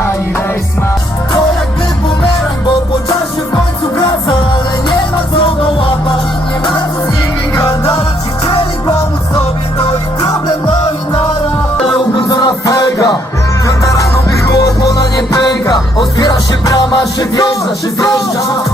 mleczna i rejs masz To jakby bumerang, bo po czasie w końcu wraca Ale nie ma co go łapać. Nie ma co z nimi gadać Ci chcieli pomóc tobie, to ich problem, no i nara. Ubudzona fega. Piąta rano było, ona nie pęka. Otwiera się brama, się wjeżdża, się wjeżdża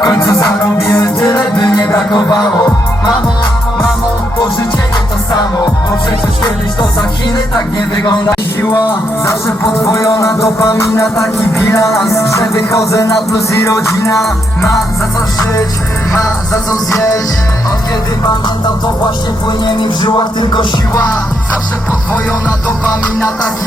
W końcu zarobiłem tyle, by nie brakowało. Mamo, mamo, pożyczenie to samo Bo przecież kiedyś to za Chiny tak nie wygląda. Siła, zawsze podwojona dopamina Taki bilans, że wychodzę na plus i rodzina Ma za co żyć, ma za co zjeść. Od kiedy pamiętam to właśnie płynie mi w żyłach tylko siła Zawsze podwojona dopamina, taki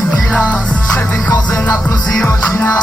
bilans Że wychodzę na plus i rodzina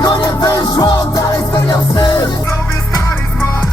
tego nie wyszło Dalej spełniam sny. Nowy stary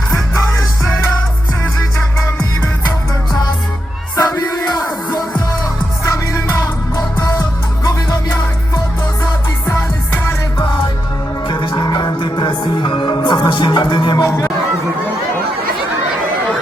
Chcę to jeszcze raz przeżyć jak mam niby cofnąć czas. Stabilny jak złoto. Stabilny mam moto W głowie mam jak foto. Zapisany stary vibe. Kiedyś nie miałem tej presji Cofnąć się nigdy nie mogę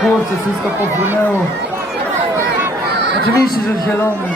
Kurczę, wszystko popłynęło. Oczywiście, że zielone.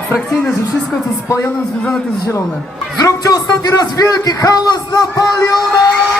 Abstrakcyjne, że wszystko co z palionem związane to jest zielone. Zróbcie ostatni raz wielki hałas dla paliona!